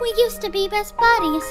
We used to be best buddies,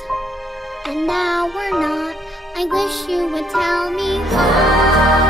and now we're not. I wish you would tell me why.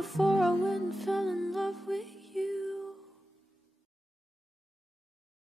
before I went.